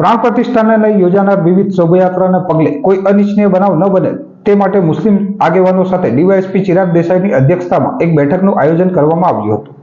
પ્રાણ પ્રતિષ્ઠાને લઈ યોજાનાર વિવિધ શોભાયાત્રાને પગલે કોઈ અનિચ્છનીય બનાવ ન બને તે માટે મુસ્લિમ આગેવાનો સાથે ડીવાયએસપી ચિરાગ દેસાઈની અધ્યક્ષતામાં એક બેઠકનું આયોજન કરવામાં આવ્યું હતું.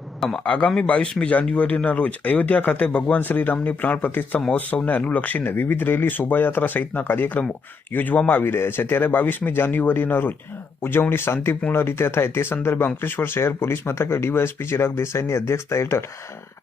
આગામી બાવીસમી જાન્યુઆરીના રોજ અયોધ્યા ખાતે ભગવાન શ્રીરામની પ્રાણ પ્રતિષ્ઠા મહોત્સવને અનુલક્ષીને વિવિધ રેલી, શોભાયાત્રા સહિતના કાર્યક્રમો યોજવામાં આવી રહ્યા છે. ત્યારે બાવીસમી જાન્યુઆરીના રોજ ઉજવણી શાંતિપૂર્ણ રીતે થાય તે સંદર્ભે અંકલેશ્વર શહેર પોલીસ મથકે ડીવાયએસપી ચિરાગ દેસાઈની અધ્યક્ષતા હેઠળ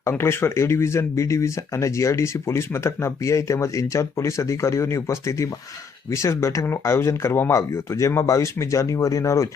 Ankleshwar A division, B division અને જીઆઈડીસી પોલીસ મથકના પીઆઈ તેમજ ઇન્ચાર્જ પોલીસ અધિકારીઓની ઉપસ્થિતિમાં વિશેષ બેઠકનું આયોજન કરવામાં આવ્યું હતું, જેમાં બાવીસમી જાન્યુઆરીના રોજ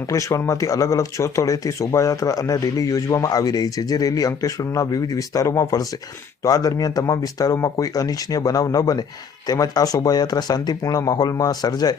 અંકલેશ્વરમાંથી અલગ અલગ છ સ્થળેથી શોભાયાત્રા અને રેલી યોજવામાં આવી રહી છે, જે રેલી અંકલેશ્વરના વિવિધ વિસ્તારોમાં ફરશે. તો આ દરમિયાન તમામ વિસ્તારોમાં કોઈ અનિચ્છનીય બનાવ ન બને, તેમજ આ શોભાયાત્રા શાંતિપૂર્ણ માહોલમાં સર્જાય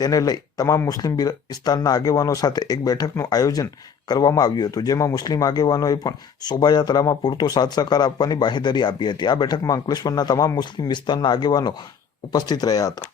તેને લઈ તમામ મુસ્લિમ વિસ્તારના આગેવાનો સાથે એક બેઠકનું આયોજન કરવામાં આવ્યું હતું, જેમાં મુસ્લિમ આગેવાનોએ પણ શોભાયાત્રામાં પૂરતો સાથ સહકાર આપવાની બાહેધરી આપી હતી. આ બેઠકમાં અંકલેશ્વરના તમામ મુસ્લિમ વિસ્તારના આગેવાનો ઉપસ્થિત રહ્યા હતા.